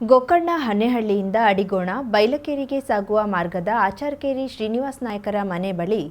ಗೋಕರ್ಣ ಹನ್ನೆಹಳ್ಳಿಯಿಂದ ಅಡಿಗೋಣ, ಬೈಲಕೇರಿಗೆ ಸಾಗುವ ಮಾರ್ಗದ ಆಚಾರ್ಕೇರಿ ಶ್ರೀನಿವಾಸ್ ನಾಯಕರ ಮನೆ ಬಳಿ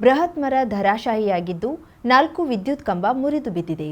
ಬೃಹತ್ ಮರ ಧರಾಶಾಹಿಯಾಗಿದ್ದು ನಾಲ್ಕು ವಿದ್ಯುತ್ ಕಂಬ ಮುರಿದು ಬಿದ್ದಿದೆ.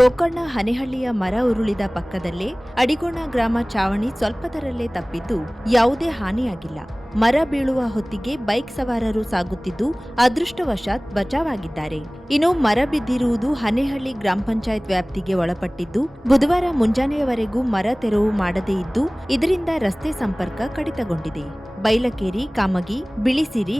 ಗೋಕರ್ಣ ಹನೆಹಳ್ಳಿಯ ಮರ ಉರುಳಿದ ಪಕ್ಕದಲ್ಲೇ ಅಡಿಗೋಣ ಗ್ರಾಮ ಚಾವಣಿ ಸ್ವಲ್ಪದರಲ್ಲೇ ತಪ್ಪಿದ್ದು ಯಾವುದೇ ಹಾನಿಯಾಗಿಲ್ಲ. ಮರ ಬೀಳುವ ಹೊತ್ತಿಗೆ ಬೈಕ್ ಸವಾರರು ಸಾಗುತ್ತಿದ್ದು ಅದೃಷ್ಟವಶಾತ್ ಬಚಾವಾಗಿದ್ದಾರೆ. ಇನ್ನು ಮರ ಬಿದ್ದಿರುವುದು ಹನೇಹಳ್ಳಿ ಗ್ರಾಮ ಪಂಚಾಯತ್ ವ್ಯಾಪ್ತಿಗೆ ಒಳಪಟ್ಟಿದ್ದು, ಬುಧವಾರ ಮುಂಜಾನೆಯವರೆಗೂ ಮರ ತೆರವು ಮಾಡದೇ ಇದ್ದು, ಇದರಿಂದ ರಸ್ತೆ ಸಂಪರ್ಕ ಕಡಿತಗೊಂಡಿದೆ. ಬೈಲಕೇರಿ, ಕಾಮಗಿ, ಬಿಳಿಸಿರಿ,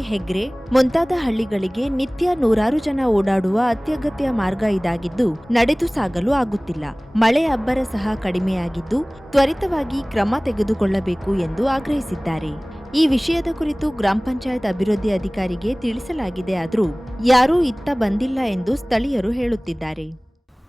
ಹೆಗ್ರೆ ಮುಂತಾದ ಹಳ್ಳಿಗಳಿಗೆ ನಿತ್ಯ ನೂರಾರು ಜನ ಓಡಾಡುವ ಅತ್ಯಗತ್ಯ ಮಾರ್ಗ ಇದಾಗಿದ್ದು, ನಡೆದು ಸಾಗಲು ಆಗುತ್ತಿಲ್ಲ. ಮಳೆ ಅಬ್ಬರ ಸಹ ಕಡಿಮೆಯಾಗಿದ್ದು, ತ್ವರಿತವಾಗಿ ಕ್ರಮ ತೆಗೆದುಕೊಳ್ಳಬೇಕು ಎಂದು ಆಗ್ರಹಿಸಿದ್ದಾರೆ. ಈ ವಿಷಯದ ಕುರಿತು ಗ್ರಾಮ ಪಂಚಾಯತ್ ಅಭಿವೃದ್ಧಿ ಅಧಿಕಾರಿಗೆ ತಿಳಿಸಲಾಗಿದೆ ಆದರೂ ಯಾರೂ ಇತ್ತ ಬಂದಿಲ್ಲ ಎಂದು ಸ್ಥಳೀಯರು ಹೇಳುತ್ತಿದ್ದಾರೆ.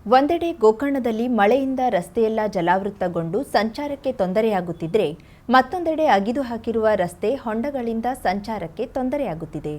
ಒಂದೆಡೆ ಗೋಕರ್ಣದಲ್ಲಿ ಮಳೆಯಿಂದ ರಸ್ತೆಯೆಲ್ಲ ಜಲಾವೃತಗೊಂಡು ಸಂಚಾರಕ್ಕೆ ತೊಂದರೆಯಾಗುತ್ತಿದ್ರೆ ಮತ್ತೊಂದೆಡೆ ಅಗಿದು ಹಾಕಿರುವ ರಸ್ತೆ ಹೊಂಡಗಳಿಂದ ಸಂಚಾರಕ್ಕೆ ತೊಂದರೆಯಾಗುತ್ತಿದೆ.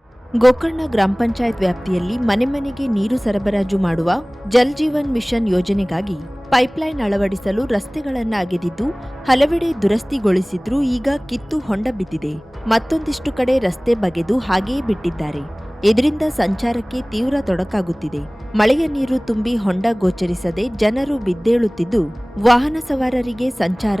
ಗೋಕರ್ಣ ಗ್ರಾಮ ಪಂಚಾಯತ್ ವ್ಯಾಪ್ತಿಯಲ್ಲಿ ಮನೆ ಮನೆಗೆ ನೀರು ಸರಬರಾಜು ಮಾಡುವ ಜಲ್ ಜೀವನ್ ಮಿಷನ್ ಯೋಜನೆಗಾಗಿ ಪೈಪ್ಲೈನ್ ಅಳವಡಿಸಲು ರಸ್ತೆಗಳನ್ನು ಅಗೆದಿದ್ದು ಹಲವೆಡೆ ದುರಸ್ತಿಗೊಳಿಸಿದ್ರೂ ಈಗ ಕಿತ್ತು ಹೊಂಡ ಬಿದ್ದಿದೆ ಮತ್ತೊಂದಿಷ್ಟು ಕಡೆ ರಸ್ತೆ ಬಗೆದು ಹಾಗೆಯೇ ಬಿಟ್ಟಿದ್ದಾರೆ. ಇದರಿಂದ ಸಂಚಾರಕ್ಕೆ ತೀವ್ರ ತೊಡಕಾಗುತ್ತಿದೆ. ಮಳೆಯ ನೀರು ತುಂಬಿ ಹೊಂಡ ಗೋಚರಿಸದೆ ಜನರು ಬಿದ್ದೇಳುತ್ತಿದ್ದು ವಾಹನ ಸವಾರರಿಗೆ ಸಂಚಾರ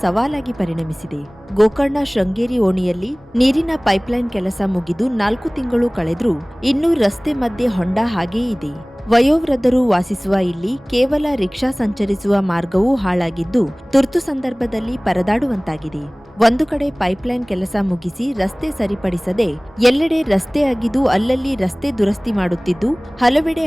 ಸವಾಲಾಗಿ ಪರಿಣಮಿಸಿದೆ. ಗೋಕರ್ಣ ಶೃಂಗೇರಿ ಓಣಿಯಲ್ಲಿ ನೀರಿನ ಪೈಪ್ಲೈನ್ ಕೆಲಸ ಮುಗಿದು ನಾಲ್ಕು ತಿಂಗಳು ಕಳೆದ್ರೂ ಇನ್ನೂ ರಸ್ತೆ ಮಧ್ಯೆ ಹೊಂಡ ಹಾಗೇ ಇದೆ. ವಯೋವೃದ್ಧರು ವಾಸಿಸುವ ಇಲ್ಲಿ ಕೇವಲ ರಿಕ್ಷಾ ಸಂಚರಿಸುವ ಮಾರ್ಗವೂ ಹಾಳಾಗಿದ್ದು, ತುರ್ತು ಸಂದರ್ಭದಲ್ಲಿ ಪರದಾಡುವಂತಾಗಿದೆ. ಒಂದು ಕಡೆ ಪೈಪ್ಲೈನ್ ಕೆಲಸ ಮುಗಿಸಿ ರಸ್ತೆ ಸರಿಪಡಿಸದೆ, ಎಲ್ಲೆಡೆ ರಸ್ತೆ ಆಗಿದ್ದು ಅಲ್ಲಲ್ಲಿ ರಸ್ತೆ ದುರಸ್ತಿ ಮಾಡುತ್ತಿದ್ದು, ಹಲವೆಡೆ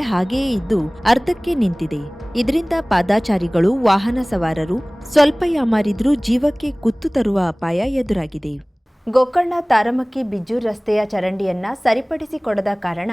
ಹಾಗೆಯೇ ಇದ್ದು ಅರ್ಧಕ್ಕೆ ನಿಂತಿದೆ. ಇದರಿಂದ ಪಾದಾಚಾರಿಗಳು, ವಾಹನ ಸವಾರರು ಸ್ವಲ್ಪ ಯಾಮಾರಿದ್ರೂ ಜೀವಕ್ಕೆ ಕುತ್ತು ತರುವ ಅಪಾಯ ಎದುರಾಗಿದೆ. ಗೋಕರ್ಣ ತಾರಮಕ್ಕಿ ಬಿಜ್ಜೂರ್ ರಸ್ತೆಯ ಚರಂಡಿಯನ್ನ ಸರಿಪಡಿಸಿಕೊಡದ ಕಾರಣ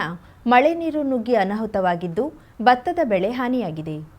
ಮಳೆ ನೀರು ನುಗ್ಗಿ ಅನಾಹುತವಾಗಿದ್ದು ಭತ್ತದ ಬೆಳೆ ಹಾನಿಯಾಗಿದೆ.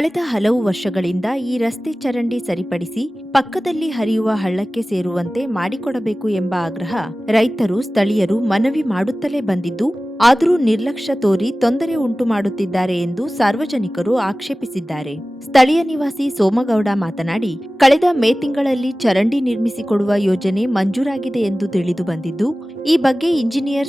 ಕಳೆದ ಹಲವು ವರ್ಷಗಳಿಂದ ಈ ರಸ್ತೆ ಚರಂಡಿ ಸರಿಪಡಿಸಿ ಪಕ್ಕದಲ್ಲಿ ಹರಿಯುವ ಹಳ್ಳಕ್ಕೆ ಸೇರುವಂತೆ ಮಾಡಿಕೊಡಬೇಕು ಎಂಬ ಆಗ್ರಹ ರೈತರು, ಸ್ಥಳೀಯರು ಮನವಿ ಮಾಡುತ್ತಲೇ ಬಂದಿದ್ದು, ಆದರೂ ನಿರ್ಲಕ್ಷ್ಯ ತೋರಿ ತೊಂದರೆ ಉಂಟು ಮಾಡುತ್ತಿದ್ದಾರೆ ಎಂದು ಸಾರ್ವಜನಿಕರು ಆಕ್ಷೇಪಿಸಿದ್ದಾರೆ. ಸ್ಥಳೀಯ ನಿವಾಸಿ ಸೋಮಗೌಡ ಮಾತನಾಡಿ, ಕಳೆದ ಮೇ ತಿಂಗಳಲ್ಲಿ ಚರಂಡಿ ನಿರ್ಮಿಸಿಕೊಡುವ ಯೋಜನೆ ಮಂಜೂರಾಗಿದೆ ಎಂದು ತಿಳಿದು ಬಂದಿದ್ದು, ಈ ಬಗ್ಗೆ ಇಂಜಿನಿಯರ್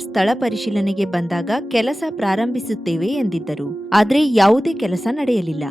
ಸ್ಥಳ ಪರಿಶೀಲನೆಗೆ ಬಂದಾಗ ಕೆಲಸ ಪ್ರಾರಂಭಿಸುತ್ತೇವೆ ಎಂದಿದ್ದರು. ಆದರೆ ಯಾವುದೇ ಕೆಲಸ ನಡೆಯಲಿಲ್ಲ.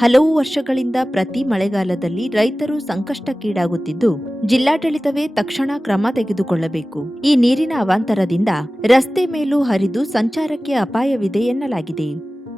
ಹಲವು ವರ್ಷಗಳಿಂದ ಪ್ರತಿ ಮಳೆಗಾಲದಲ್ಲಿ ರೈತರು ಸಂಕಷ್ಟಕ್ಕೀಡಾಗುತ್ತಿದ್ದು, ಜಿಲ್ಲಾಡಳಿತವೇ ತಕ್ಷಣ ಕ್ರಮ ತೆಗೆದುಕೊಳ್ಳಬೇಕು. ಈ ನೀರಿನ ಅವಾಂತರದಿಂದ ರಸ್ತೆ ಮೇಲೂ ಹರಿದು ಸಂಚಾರಕ್ಕೆ ಅಪಾಯವಿದೆ ಎನ್ನಲಾಗಿದೆ.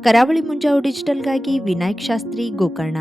ಕರಾವಳಿ ಮುಂಜಾವು ಡಿಜಿಟಲ್ಗಾಗಿ ವಿನಾಯಕ್ ಶಾಸ್ತ್ರಿ, ಗೋಕರ್ಣ.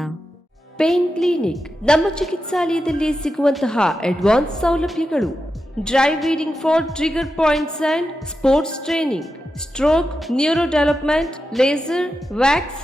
ಪೇನ್ ಕ್ಲಿನಿಕ್, ನಮ್ಮ ಚಿಕಿತ್ಸಾಲಯದಲ್ಲಿ ಸಿಗುವಂತಹ ಅಡ್ವಾನ್ಸ್ ಸೌಲಭ್ಯಗಳು. Dry needling for trigger points and sports training. Stroke neuro development laser, wax